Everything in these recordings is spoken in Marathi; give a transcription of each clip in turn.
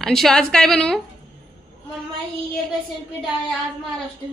आणि आज काय बनवू? मम्मा ही बेसन पीठ आहे आज महाराष्ट्र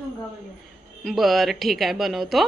बर ठीक आहे बनवतो.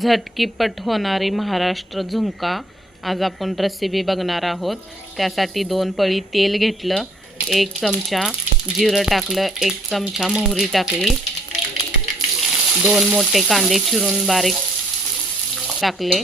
झटकीपट होणारी महाराष्ट्र झुंका आज आपण रेसिपी बघणार आहोत. त्यासाठी दोन पळी तेल घेतलं एक चमचा जिरं टाकलं एक चमचा मोहरी टाकली. दोन मोठे कांदे चिरून बारीक टाकले.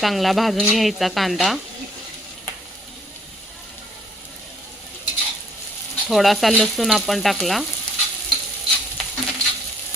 चांगला भाजून घ्यायचा कांदा. थोडासा लसूण आपण टाकला.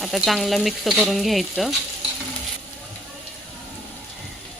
आता चांगलं मिक्स करून घ्यायचं.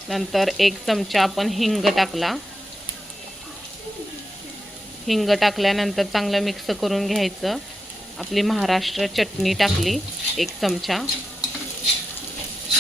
नंतर एक चमचा आपण हिंग टाकला. हिंग टाकल्यानंतर चांगलं मिक्स करून घ्यायचं. आपली महाराष्ट्र चटणी टाकली एक चमचा.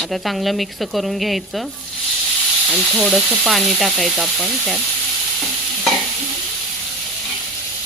आता चांगलं मिक्स करून घ्यायचं. आणि थोडंसं पाणी टाकायचं आपण त्यात.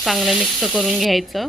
चांगलं मिक्स करून घ्यायचं.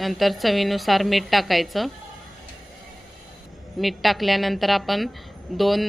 नंतर चवीनुसार मीठ टाकायचं. मीठ टाकल्यानंतर आपण दोन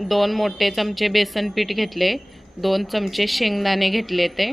दोन मोठे चमचे बेसन पीठ घेतले. दोन चमचे शेंगदाणे घेतले ते.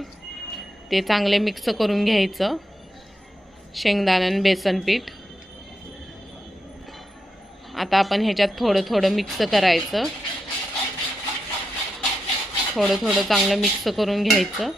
ते चांगले मिक्स करून घ्यायचं. शेंगदाणे आणि बेसन पीठ. आता आपण ह्याच्यात थोडं थोडं मिक्स करायचं. थोडं थोडं चांगलं मिक्स करून घ्यायचं.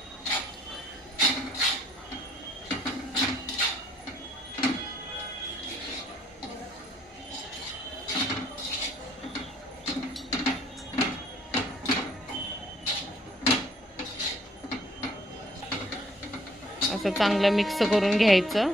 असं चांगलं मिक्स करून घ्यायचं.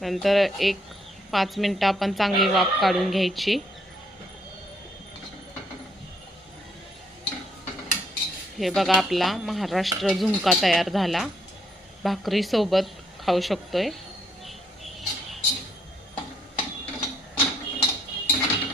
नंतर एक पाच मिनटं आपण चांगली वाफ काढून घ्यायची. हे बघा आपला महाराष्ट्र झुंका तयार झाला. भाकरीसोबत खाऊ शकतोय.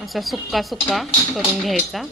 असा सुक्का सुक्का करून घ्यायचा.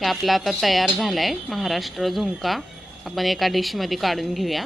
हे आपला आता तयार झाला आहे महाराष्ट्र झुंका आपण एका डिशमध्ये काढून घेऊया.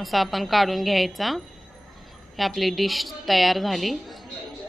असं आपण काढून घ्यायचा. ही आपली डिश तयार झाली.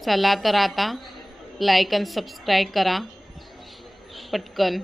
चला तर आता लाईक आणि सबस्क्राईब करा. पटकन.